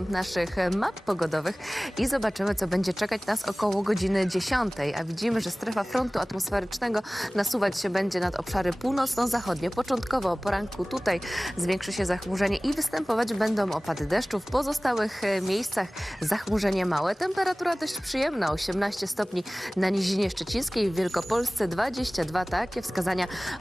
naszych map pogodowych i zobaczymy, co będzie czekać nas około godziny 10. A widzimy, że strefa frontu atmosferycznego nasuwać się będzie nad obszary północno-zachodnie. Początkowo o poranku tutaj zwiększy się zachmurzenie i występować będą opady deszczu. W pozostałych e, miejscach zachmurzenie małe. Temperatura dość przyjemna, 18 stopni na Nizinie Szczecińskiej, w Wielkopolsce 22. Takie wskazania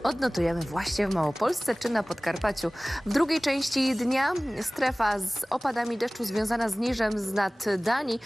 odnotujemy właśnie w Małopolsce czy na Podkarpaciu. W drugiej części dnia strefa z opadami deszczu związana z niżem z nad Danii.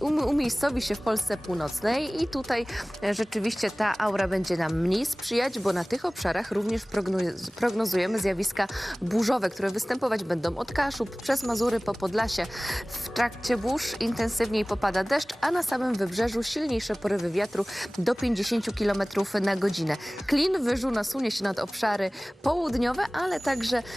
Um- umiejscowi się w Polsce Północnej i tutaj e, rzeczywiście ta aura będzie nam mniej sprzyjać, bo na tych obszarach również progno- prognozujemy zjawiska burzowe, które występować będą od Kaszub przez Mazury po Podlasie. W trakcie burz intensywniej popada deszcz, a na samym wybrzeżu silniejsze porywy wiatru do 50 km na godzinę. Klin wyżu nasunie się nad obszary południowe, ale także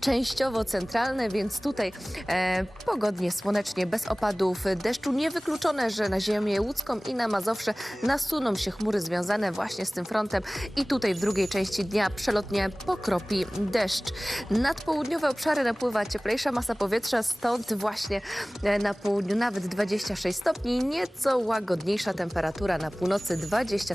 częściowo centralne, więc tutaj e, pogodnie, słonecznie, bez opadów deszczu. Niewykluczone, że na ziemię łódzką i na Mazowsze nasuną się chmury związane właśnie z tym frontem i tutaj w drugiej części dnia przelotnie pokropi deszcz. Nad południowe obszary napływa cieplejsza masa powietrza, stąd właśnie e, na południu nawet 26 stopni, nieco łagodniejsza temperatura na północy 20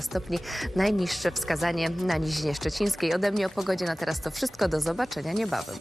stopni, najniższe wskazanie na Nizinie Szczecińskiej. Ode mnie o pogodzie na teraz to wszystko, do zobaczenia niebawem.